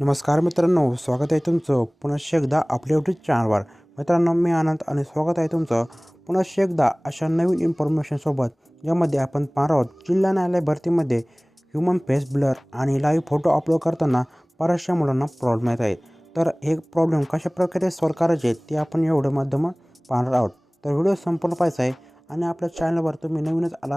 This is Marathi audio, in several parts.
नमस्कार मित्रांनो स्वागत आहे तुमचं पुनश्च एकदा आपल्या युट्यूब चॅनलवर मित्रांनो मी आनंद आणि स्वागत आहे तुमचं पुनश्च एकदा अशा नवीन इन्फॉर्मेशनसोबत यामध्ये आपण पाहणार आहोत जिल्हा न्यायालय भरतीमध्ये ह्युमन फेस ब्लर आणि लाईव्ह फोटो अपलोड करताना बऱ्याचशा मुलांना प्रॉब्लेम येत आहेत. तर हे प्रॉब्लेम कशाप्रकारे सॉल्व करायचे ते आपण एवढं माध्यम पाहणार आहोत. तर व्हिडिओ संपूर्ण पाहायचा आहे आणि आपल्या चॅनलवर तुम्ही नवीनच आला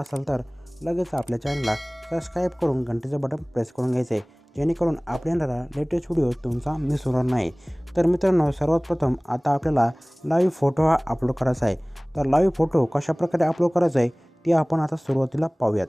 असाल तर लगेच आपल्या चॅनलला सबस्क्राईब करून घंटेचं बटन प्रेस करून घ्यायचं आहे. जेणेकरून आपण येणारा लेटेस्ट व्हिडिओ तुमचा मिस होणार नाही. तर मित्रांनो सर्वात प्रथम आता आपल्याला लाईव्ह फोटो हा अपलोड करायचा आहे. तर लाईव्ह फोटो कशाप्रकारे अपलोड करायचा आहे ते आपण आता सुरुवातीला पाहूयात.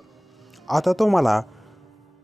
आता तुम्हाला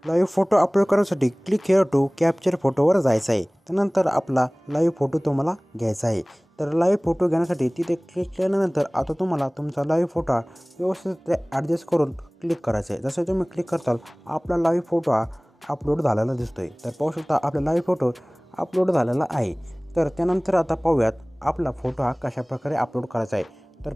लाईव्ह फोटो अपलोड करण्यासाठी क्लिक हेअर टू कॅप्चर फोटोवर जायचं आहे. त्यानंतर आपला लाईव्ह फोटो तुम्हाला घ्यायचा आहे. तर लाईव्ह फोटो घेण्यासाठी तिथे क्लिक केल्यानंतर आता तुम्हाला तुमचा लाईव्ह फोटो हा व्यवस्थित ॲडजस्ट करून क्लिक करायचा आहे. जसं तुम्ही क्लिक करताल आपला लाईव्ह फोटो हा अपलोड झालेला दिसतो आहे तर पाहू शकता आपला लाईव्ह फोटो अपलोड झालेला आहे. तर त्यानंतर आता पाहूयात आपला फोटो हा कशाप्रकारे अपलोड करायचा आहे. तर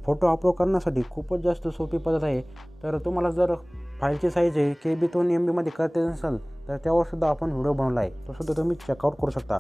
फोटो अपलोड करण्यासाठी खूपच जास्त सोपी पद्धत आहे. तर तुम्हाला जर फाईलची साईज आहे के बी दोन एम बीमध्ये करते नसेल तर त्यावरसुद्धा आपण व्हिडिओ बनवला आहे. तो सुद्धा तुम्ही चेकआउट करू शकता.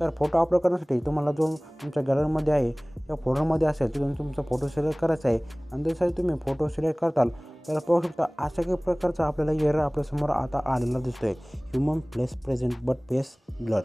तर फोटो अपलोड करण्यासाठी तुम्हाला जो तुमच्या गॅलरीमध्ये आहे त्या फोल्डरमध्ये असेल तिथून तुमचा फोटो सिलेक्ट करायचा आहे. आणि जसं तुम्ही फोटो सिलेक्ट करताल तर पाहू शकता अशा काही प्रकारचा आपल्याला एरर आपल्यासमोर आता आलेला दिसतो आहे human place present but face blur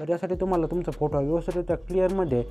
तर यासाठी तुम्हाला तुमचा फोटो व्यवस्थित क्लिअरमध्ये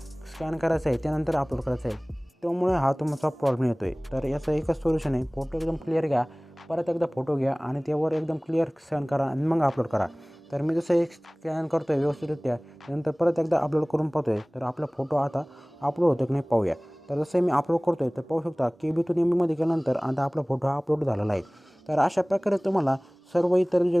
स्कॅन करायचा आहे त्यानंतर अपलोड करायचा आहे. त्यामुळे हा तुमचा प्रॉब्लेम येतो आहे तर याचं एकच सोल्युशन आहे. फोटो एकदम क्लिअर घ्या. परत एकदा फोटो घ्या आणि त्यावर एकदम क्लिअर स्कॅन करा आणि मग अपलोड करा. तर मी जसं एक स्कॅन करतो आहे व्यवस्थितरित्या त्यानंतर परत एकदा अपलोड करून पाहतो आहे तर आपला फोटो आता अपलोड होतो की नाही पाहूया. तर जसं मी अपलोड करतो आहे तर पाहू शकता के बी एम बीमध्ये गेल्यानंतर आता आपला फोटो हा अपलोड झालेला आहे. तर अशा प्रकारे तुम्हाला सर्व इतर जे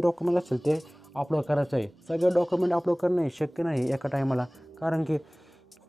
डॉक्युमेंट असतील ते अपलोड करायचं आहे. सगळे डॉक्युमेंट अपलोड करणे शक्य नाही एका टायमाला कारण की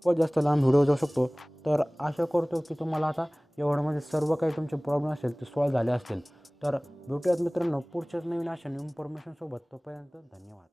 खूपच जास्त लांब व्हिडिओ जाऊ शकतो. तर आशा करतो की तुम्हाला आता एवढ्यामध्ये सर्व काही तुमचे प्रॉब्लेम असेल ते सॉल्व झाले असतील. तर भेटूयात मित्रांनो पुढच्याच नवीन अशा इन्फॉर्मेशनसोबत तोपर्यंत धन्यवाद.